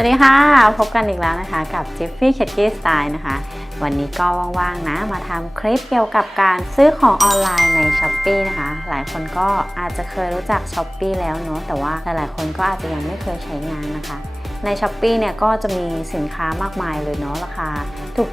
วัสดีค่ะ พบกันอีกแล้วนะคะกับ Jiffy k i t t y Style นะคะ วันนี้ก็ว่างๆนะ มาทำคลิปเกี่ยวกับการซื้อของออนไลน์ใน s h อ p e e นะคะ หลายคนก็อาจจะเคยรู้จัก s h อ p e e แล้วเนอะแต่ว่าหลายๆคนก็อาจจะยังไม่เคยใช้งานนะคะ ใน s h อ p e e เนี่ยก็จะมีสินค้ามากมายเลยเนาะราคา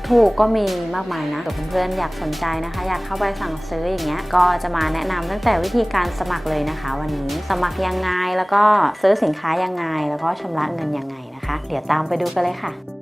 ถูกๆก็มีมากมายนะเดี๋ยวเพื่อนๆอยากสนใจนะคะ อยากเข้าไปสั่งซื้ออย่างเงี้ยก็จะมาแนะนำตั้งแต่วิธีการสมัครเลยนะคะ วันนี้สมัครยังไงแล้วก็ซื้อสินค้ายังไงแล้วก็ชำระเงินยังไง นะคะ เดี๋ยวตามไปดูกันเลยค่ะ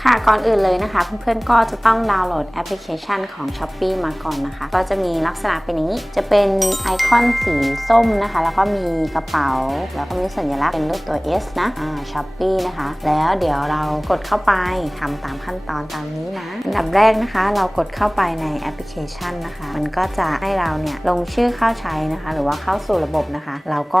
ค่ะก่อนอื่นเลยนะคะเพื่อนๆก็จะต้องดาวน์โหลดแอปพลิเคชันของ s h อ p e e มาก่อนนะคะ ก็จะมีลักษณะเป็นอย่างนี้ จะเป็นไอคอนสีส้มนะคะ แล้วก็มีกระเป๋า แล้วก็มีสัญลักษณ์เป็นรูปตัว S นะอ่า s h อ p e e นะคะ แล้วเดี๋ยวเรากดเข้าไปทำตามขั้นตอนตามนี้นะอันดับแรกนะคะ เรากดเข้าไปในแอปพลิเคชันนะคะ มันก็จะให้เราเนี่ยลงชื่อเข้าใช้นะคะ หรือว่าเข้าสู่ระบบนะคะ เราก็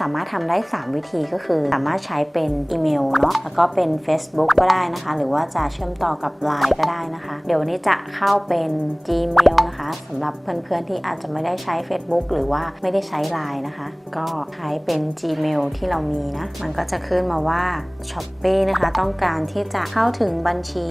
สามารถทำได้ 3 วิธีก็คือ สามารถใช้เป็นอีเมลเนาะแล้วก็เป็น Facebook ก็ได้นะคะ หรือว่าจะชื่อมต่อกับ Line ก็ได้นะคะ เดี๋ยววันนี้จะเข้าเป็น Gmail นะคะสำหรับเพื่อนๆที่อาจจะไม่ได้ใช้ Facebook หรือว่าไม่ได้ใช้ Line นะคะ ก็ใช้เป็น Gmail ที่เรามีนะ มันก็จะขึ้นมาว่า s h o p e e นะคะต้องการที่จะเข้าถึงบัญชี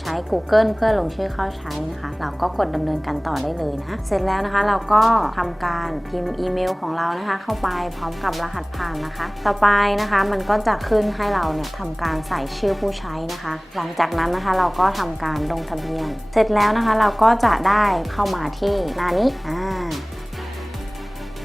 ใช้ Google เพื่อลงชื่อเข้าใช้นะคะ เราก็กดดำเนินการต่อได้เลยนะ เสร็จแล้วนะคะเราก็ทำการพิมพ์อีเมลของเรานะคะ เข้าไปพร้อมกับรหัสผ่านนะคะ ต่อไปนะคะมันก็จะขึ้นให้เราเนี่ยทำการใส่ชื่อผู้ใช้นะคะ หลังจากนั้นนะคะ เราก็ทำการลงทะเบียน เสร็จแล้วนะคะ เราก็จะได้เข้ามาที่หน้านี้อ่า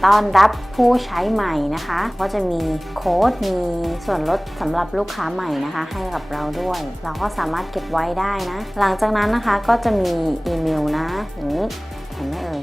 ต้อนรับผู้ใช้ใหม่นะคะ ก็จะมีโค้ดมีส่วนลดสำหรับลูกค้าใหม่นะคะ ให้กับเราด้วย เราก็สามารถเก็บไว้ได้นะ หลังจากนั้นนะคะก็จะมีอีเมลนะอย่างนี้เห็นไหมเอ่ย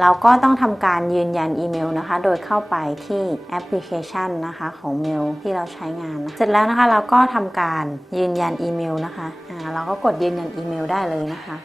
เราก็ต้องทำการยืนยันอีเมลนะคะ โดยเข้าไปที่แอปพลิเคชันนะคะของเมลที่เราใช้งานนะเสร็จแล้วนะคะเราก็ทำการยืนยันอีเมลนะคะอ่าเราก็กดยืนยันอีเมลได้เลยนะคะ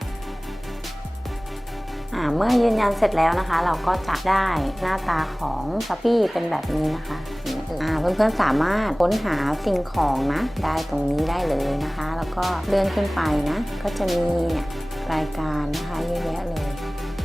เมื่อยืนยันเสร็จแล้วนะคะ เราก็จะได้หน้าตาของ s h อ p e e เป็นแบบนี้นะคะเพื่อนๆสามารถค้นหาสิ่งของนะ ได้ตรงนี้ได้เลยนะคะ แล้วก็เลื่อนขึ้นไปนะ ก็จะมีรายการนะคะเยอะแยะเลย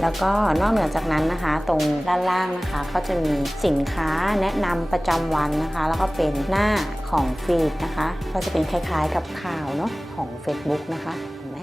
แล้วก็นอกเหนือจากนั้นนะคะ ตรงด้านล่างนะคะ ก็จะมีสินค้าแนะนำประจำวันนะคะ แล้วก็เป็นหน้าของฟีดนะคะ ก็จะเป็นคล้ายๆกับข่าวเนาะของ Facebook นะคะเห็นไหม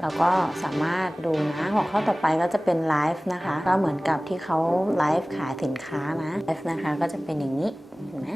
เราก็สามารถดูนะหัวข้อต่อไปก็จะเป็นไลฟ์นะคะ ก็เหมือนกับที่เขาไลฟ์ขายสินค้านะไลฟ์นะคะก็จะเป็นอย่างนี้เห็นไหม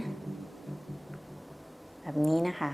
แบบนี้นะคะ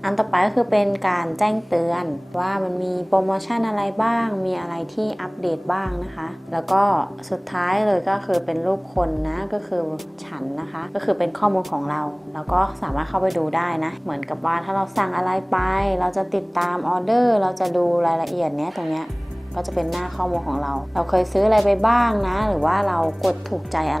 อันต่อไปก็คือเป็นการแจ้งเตือนว่ามันมีโปรโมชั่นอะไรบ้าง มีอะไรที่อัปเดตบ้างนะคะ แล้วก็สุดท้ายเลยก็คือเป็นรูปคนนะก็คือฉันนะคะ ก็คือเป็นข้อมูลของเรา แล้วก็สามารถเข้าไปดูได้นะ เหมือนกับว่าถ้าเราสั่งอะไรไป เราจะติดตามออเดอร์ เราจะดูรายละเอียดเนี้ยตรงเนี้ย ก็จะเป็นหน้าข้อมูลของเรา เราเคยซื้ออะไรไปบ้างนะ หรือว่าเรากดถูกใจอะ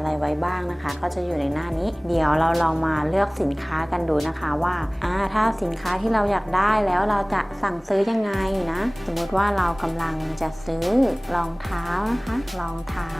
ไรไว้บ้างนะคะ ก็จะอยู่ในหน้านี้ เดี๋ยวเราลองมาเลือกสินค้ากันดูนะคะว่าอ่าถ้าสินค้าที่เราอยากได้แล้วเราจะสั่งซื้อยังไงนะ สมมุติว่าเรากำลังจะซื้อรองเท้านะคะรองเท้า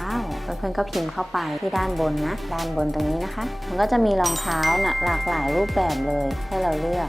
เพื่อนๆก็พิมพ์เข้าไปที่ด้านบนนะ ด้านบนตรงนี้นะคะ มันก็จะมีรองเท้านะ่ะหลากหลายรูปแบบเลยให้เราเลือก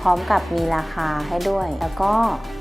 พร้อมกับมีราคาให้ด้วย แล้วก็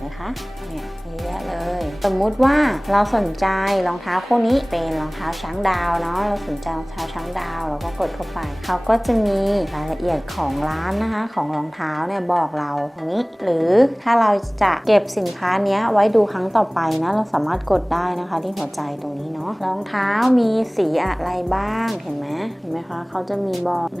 ไหมคะเนี่ยเยอะเลย สมมุติว่าเราสนใจรองเท้าคู่นี้เป็นรองเท้าช้างดาวเนาะเราสนใจรองเท้าช้างดาวเราก็กดเข้าไป เขาก็จะมีรายละเอียดของร้านนะคะ ของรองเท้าเนี่ยบอกเราตรงนี้ หรือถ้าเราจะเก็บสินค้านี้ไว้ดูครั้งต่อไปนะเราสามารถกดได้นะคะที่หัวใจตรงนี้เนาะรองเท้ามีสีอะไรบ้างเห็นไหมเห็นไหมคะเขาจะมีบอกเ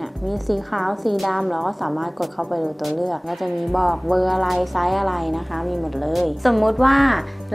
นี่ยมีสีขาวสีดำเราก็สามารถกดเข้าไปดูตัวเลือก ก็จะมีบอกเบอร์อะไรไซส์อะไรนะคะ มีหมดเลย สมมุติว่า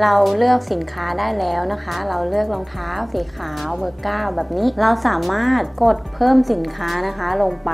เราเลือกสินค้าได้แล้วนะคะ เราเลือกรองเท้าสีขาวเบอร์9แบบนี้ เราสามารถกดเพิ่มสินค้านะคะ ลงไป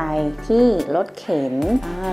ที่รถเข็น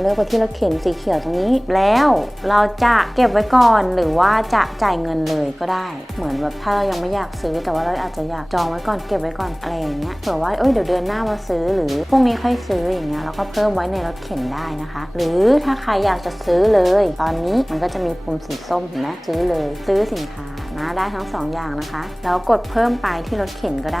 เลือกไปที่รถเข็นสีเขียวตรงนี้ แล้วเราจะเก็บไว้ก่อนหรือว่าจะจ่ายเงินเลยก็ได้ เหมือนแบบถ้าเรายังไม่อยากซื้อ แต่ว่าเราอาจจะอยากจองไว้ก่อนเก็บไว้ก่อนอะไรอย่างเงี้ยเผื่อว่าเอ้ยเดี๋ยวเดือนหน้ามาซื้อหรือพรุ่งนี้ค่อยซื้ออย่างเงี้ยเราก็เพิ่มไว้ในรถเข็นได้นะคะ หรือถ้าใครอยากจะซื้อเลย ตอนนี้มันก็จะมีปุ่มสีส้มเห็นไหมซื้อเลยซื้อสินค้านะได้ทั้งสองอย่างนะคะแล้วกดเพิ่มไปที่รถเข็นก็ไ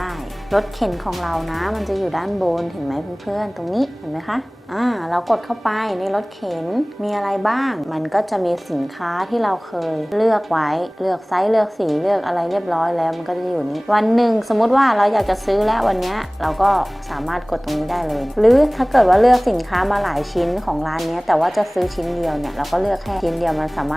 ด้ รถเข็นของเรานะ มันจะอยู่ด้านบนเห็นไหมเพื่อนๆตรงนี้เห็นไหมคะ อ่าเรากดเข้าไปในรถเข็นมีอะไรบ้าง มันก็จะมีสินค้าที่เราเคยเลือกไว้เลือกไซส์เลือกสีเลือกอะไรเรียบร้อยแล้ว มันก็จะอยู่นี้ วันหนึ่งสมมุติว่าเราอยากจะซื้อแล้ววันนี้เราก็สามารถกดตรงนี้ได้เลย หรือถ้าเกิดว่าเลือกสินค้ามาหลายชิ้นของร้านนี้แต่ว่าจะซื้อชิ้นเดียวเนี่ยเราก็เลือกแค่ชิ้นเดียวมันสาม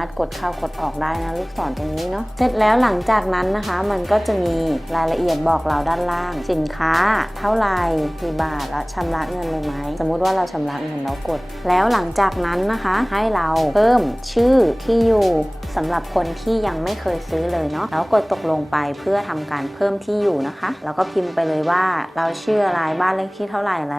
ารถกดเข้ากดออกได้นะลูกศรตรงนี้เนาะเสร็จแล้วหลังจากนั้นนะคะ มันก็จะมีรายละเอียดบอกเราด้านล่าง สินค้า เท่าไหร่กี่บาทแล้วชำระเงินเลยไหมสมมุติว่าเราชำระเงินแล้วกด แล้วหลังจากนั้นนะคะให้เราเพิ่มชื่อที่อยู่สำหรับคนที่ยังไม่เคยซื้อเลยเนาะแล้วกดตกลงไปเพื่อทำการเพิ่มที่อยู่นะคะ แล้วก็พิมพ์ไปเลยว่าเราชื่ออะไรบ้านเลขที่เท่าไหร่รา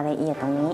ยละเอียดตรงนี้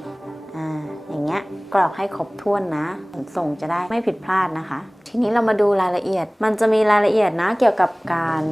อ่าอย่างเงี้ยกรอกให้ครบถ้วนนะขนส่งจะได้ไม่ผิดพลาดนะคะ ทีนี้เรามาดูรายละเอียด มันจะมีรายละเอียดนะเกี่ยวกับการ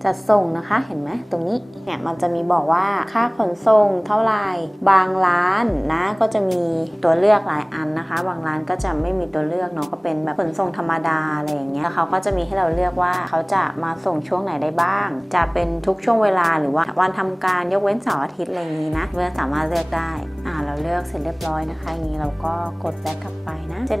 จัดส่งนะคะเห็นไหมตรงนี้เนี่ยมันจะมีบอกว่าค่าขนส่งเท่าไหร่บางร้านนะก็จะมีตัวเลือกหลายอันนะคะ บางร้านก็จะไม่มีตัวเลือกเนาะก็เป็นแบบขนส่งธรรมดาอะไรอย่างเงี้ยแล้วเขาก็จะมีให้เราเลือกว่าเขาจะมาส่งช่วงไหนได้บ้าง จะเป็นทุกช่วงเวลาหรือว่าวันทำการยกเว้นเสาร์อาทิตย์อะไรอย่างนี้นะเพื่อสามารถเลือกได้อ่าเราเลือกเสร็จเรียบร้อยนะคะอย่างนี้เราก็กดแบ็คกลับไปนะ เสร็จ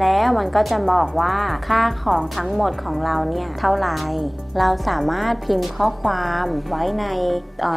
แล้วมันก็จะบอกว่าค่าของทั้งหมดของเราเนี่ยเท่าไหร่เราสามารถพิมพ์ข้อข้อความไว้ใน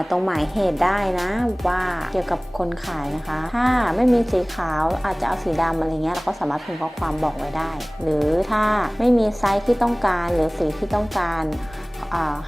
ตรงหมายเหตุได้นะ ว่าเกี่ยวกับคนขายนะคะ ถ้าไม่มีสีขาวอาจจะเอาสีดำอะไรเงี้ยเราก็สามารถพิมพ์ข้อความบอกไว้ได้ หรือถ้าไม่มีไซส์ที่ต้องการหรือสีที่ต้องการ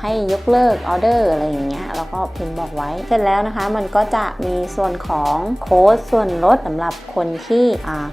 ให้ยกเลิกออเดอร์อะไรอย่างเงี้ยเราก็พิมพ์บอกไว้ เสร็จแล้วนะคะ มันก็จะมีส่วนของโค้ดส่วนลดสำหรับคนที่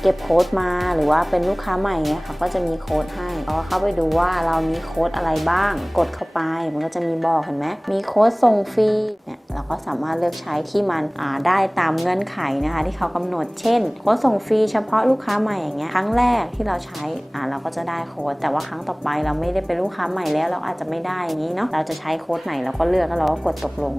เก็บโค้ดมาหรือว่าเป็นลูกค้าใหม่เงี้ยค่ะก็จะมีโค้ดให้เราก็เข้าไปดูว่าเรามีโค้ดอะไรบ้าง กดเข้าไป มันก็จะมีบอกเห็นไหมมีโค้ดส่งฟรีเนี่ยเราก็สามารถเลือกใช้ที่มันได้ตามเงื่อนไขนะคะ ที่เขากำหนดเช่นโค้ดส่งฟรีเฉพาะลูกค้าใหม่อย่างเงี้ยครั้งแรกที่เราใช้เราก็จะได้โค้ดแต่ว่าครั้งต่อไปเราไม่ได้เป็นลูกค้าใหม่แล้วเราอาจจะไม่ได้อย่างนี้เนาะเราจะใช้โค้ดไหนเราก็เลือกแล้วเราก็กดตกลง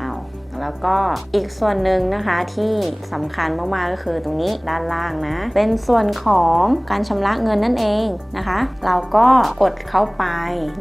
เอา แล้วก็อีกส่วนหนึ่งนะคะที่สำคัญมากๆก็คือตรงนี้ด้านล่างนะ เป็นส่วนของการชำระเงินนั่นเองนะคะ เราก็กดเข้าไป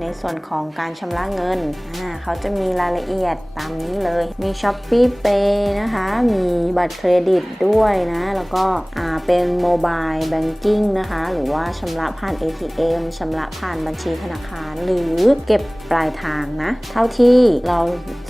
ในส่วนของการชำระเงินอ่าเขาจะมีรายละเอียดตามนี้เลย มี s h o p e e Pay นะคะ มีบัตรเครดิตด้วยนะ แล้วก็อ่าเป็นโมบายแบงกิ้งนะคะ หรือว่าชำระผ่าน ATM ชำระผ่านบัญชีธนาคาร หรือเก็บปลายทางนะ เท่าที่เรา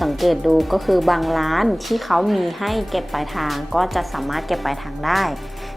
สังเกตดูก็คือบางร้านที่เขามีให้เก็บปลายทางก็จะสามารถเก็บปลายทางได้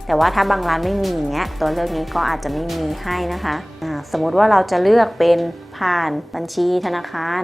แต่ว่าถ้าบางร้านไม่มีอย่างเงี้ยตัวเลือกนี้ก็อาจจะไม่มีให้นะคะอ่าสมมุติว่าเราจะเลือกเป็นผ่านบัญชีธนาคาร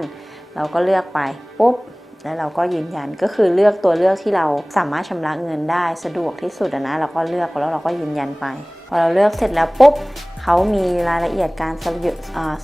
เราก็เลือกไปปุ๊บแล้วเราก็ยืนยันก็คือเลือกตัวเลือกที่เราสามารถชำระเงินได้สะดวกที่สุดนะเราก็เลือกแล้วเราก็ยืนยันไป พอเราเลือกเสร็จแล้วปุ๊บ เขามีรายละเอียดการสรุป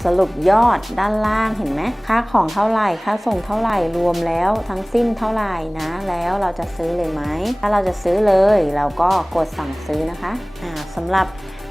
สรุปยอดด้านล่างเห็นไหมค่าของเท่าไหร่ค่าส่งเท่าไหร่รวมแล้วทั้งสิ้นเท่าไหร่นะ แล้วเราจะซื้อเลยไหมถ้าเราจะซื้อเลยเราก็กดสั่งซื้อนะคะอ่าสำหรับ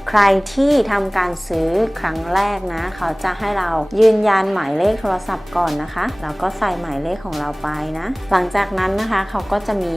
ใครที่ทำการซื้อครั้งแรกนะ เขาจะให้เรายืนยันหมายเลขโทรศัพท์ก่อนนะคะแล้วก็ใส่หมายเลขของเราไปนะ หลังจากนั้นนะคะเขาก็จะมี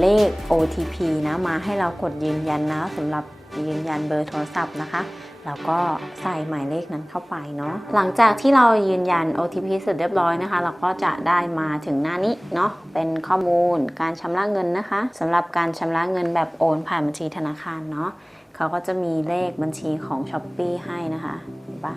เลข OTP นะมาให้เรากดยืนยันนะสำหรับยืนยันเบอร์โทรศัพท์นะคะ แล้วก็ใส่หมายเลขนั้นเข้าไปเนาะหลังจากที่เรายืนยัน OTP เสร็จเรียบร้อยนะคะ เราก็จะได้มาถึงหน้านี้เนาะเป็นข้อมูลการชำระเงินนะคะสำหรับการชำระเงินแบบโอนผ่านบัญชีธนาคารเนาะเขาก็จะมีเลขบัญชีของ s h อ p e e ให้นะคะเห็นปะ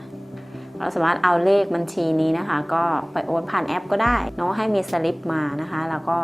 เราสามารถเอาเลขบัญชีนี้นะคะ ก็ไปโอนผ่านแอปก็ได้เนาะให้มีสลิปมานะคะ แล้วก็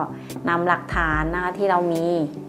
นำหลักฐานนะคะที่เรามี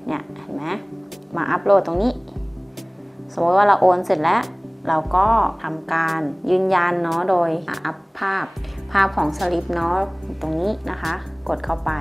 เนี่ยเห็นไหมมาอัปโหลดตรงนี้ สมมติว่าเราโอนเสร็จแล้ว เราก็ทำการยืนยันเนาะโดยอัพภาพภาพของสลิปเนาะตรงนี้นะคะ กดเข้าไป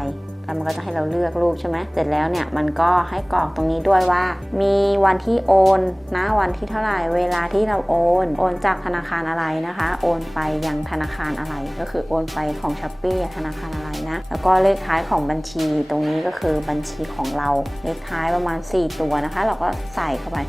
แล้วมันก็จะให้เราเลือกรูปใช่ไหมเสร็จแล้วเนี่ยมันก็ให้กรอกตรงนี้ด้วยว่า มีวันที่โอนนะวันที่เท่าไหร่เวลาที่เราโอน โอนจากธนาคารอะไรนะคะ โอนไปยังธนาคารอะไร ก็คือโอนไปของช้อปปี้ธนาคารอะไรนะ แล้วก็เลขท้ายของบัญชีตรงนี้ก็คือบัญชีของเราเลขท้ายประมาณ 4 ตัวนะคะ เราก็ใส่เข้าไป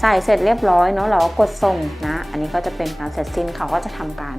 ใส่เสร็จเรียบร้อยเนาะเราก็กดส่งนะ อันนี้ก็จะเป็นการเสร็จสิ้นเขาก็จะทำการ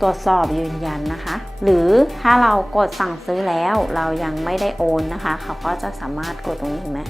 ตรวจสอบยืนยันนะคะ หรือถ้าเรากดสั่งซื้อแล้วเรายังไม่ได้โอนนะคะ เขาก็จะสามารถกดตรงนี้เห็นไหม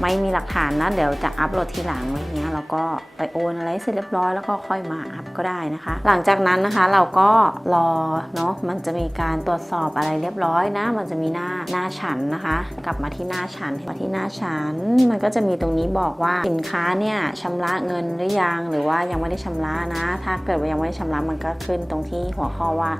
ไม่มีหลักฐานนะ เดี๋ยวจะอัพโหลดทีหลังอะไรเงี้ยแล้วก็ไปโอนอะไรเสร็จเรียบร้อยแล้วก็ค่อยมาอัพก็ได้นะคะ หลังจากนั้นนะคะเราก็รอเนาะมันจะมีการตรวจสอบอะไรเรียบร้อยนะ มันจะมีหน้าหน้าฉันนะคะ กลับมาที่หน้าฉันมาที่หน้าฉัน มันก็จะมีตรงนี้บอกว่าสินค้าเนี่ยชำระเงินหรือยังหรือว่ายังไม่ได้ชำระนะ ถ้าเกิดว่ายังไม่ได้ชำระมันก็ขึ้นตรงที่หัวข้อว่า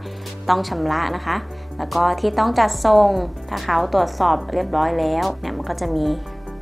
ต้องชำระนะคะ แล้วก็ที่ต้องจัดส่งถ้าเขาตรวจสอบเรียบร้อยแล้วเนี่ยมันก็จะมี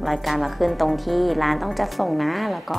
รายการมาขึ้นตรงที่ร้านต้องจัดส่งนะ แล้วก็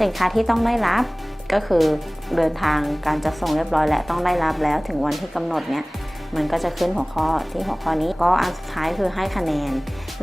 สินค้าที่ต้องได้รับก็คือเดินทางการจัดส่งเรียบร้อยและต้องได้รับแล้วถึงวันที่กำหนดเนี่ย มันก็จะขึ้นหัวข้อที่หัวข้อนี้ก็อันสุดท้ายคือให้คะแนน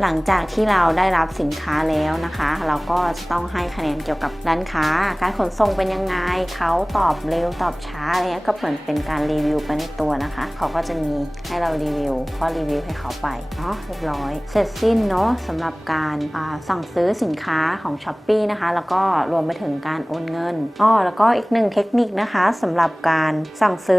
หลังจากที่เราได้รับสินค้าแล้วนะคะ เราก็จะต้องให้คะแนนเกี่ยวกับร้านค้า การขนส่งเป็นยังไงเขาตอบเร็วตอบช้าอะไรเงี้ยก็เหมือนเป็นการรีวิวไปในตัวนะคะ เขาก็จะมีให้เรารีวิวก็รีวิวให้เขาไปเนาะเรียบร้อย เสร็จสิ้นเนาะสำหรับการาสั่งซื้อสินค้าของ s h อ p e e นะคะ แล้วก็รวมไปถึงการโอนเงินอ้อแล้วก็อีกหนึ่งเทคนิคนะคะสำหรับการสั่งซื้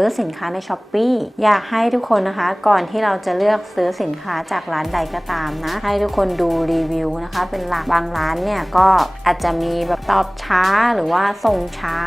อสินค้าใน s h อ p e e อยากให้ทุกคนนะคะ ก่อนที่เราจะเลือกซื้อสินค้าจากร้านใดก็ตามนะ ให้ทุกคนดูรีวิวนะคะ เป็นหลักบางร้านเนี่ยก็อาจจะมีแบบตอบช้าหรือว่าส่งช้า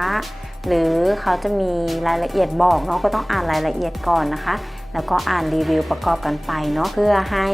หรือเขาจะมีรายละเอียดบอกเนาะก็ต้องอ่านรายละเอียดก่อนนะคะ แล้วก็อ่านรีวิวประกอบกันไปเนาะเพื่อให้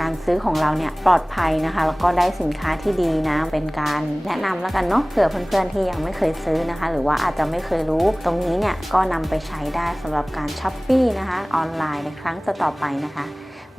การซื้อของเราเนี่ยปลอดภัยนะคะ แล้วก็ได้สินค้าที่ดีนะ เป็นการแนะนำแล้วกันเนาะเผื่อเพื่อนๆที่ยังไม่เคยซื้อนะคะ หรือว่าอาจจะไม่เคยรู้ตรงนี้เนี่ยก็นำไปใช้ได้สำหรับการช้อปปี้นะคะออนไลน์ในครั้งต่อไปนะคะ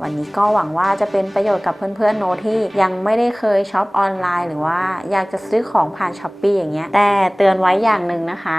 วันนี้ก็หวังว่าจะเป็นประโยชน์กับเพื่อนๆโนที่ยังไม่ได้เคยช็อปออนไลน์ หรือว่าอยากจะซื้อของผ่านช้อปปีอย่างเงี้ยแต่เตือนไว้อย่างหนึ่งนะคะ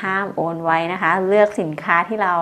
ห้ามโอนไว้นะคะ เลือกสินค้าที่เรา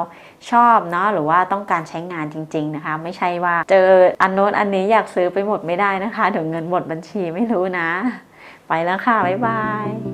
ชอบเนาะหรือว่าต้องการใช้งานจริง ๆนะคะ ไม่ใช่ว่าเจออันโน้นอันนี้อยากซื้อไปหมดไม่ได้นะคะเดี๋ยวเงินหมดบัญชีไม่รู้นะ ไปแล้วค่ะ บ๊ายบาย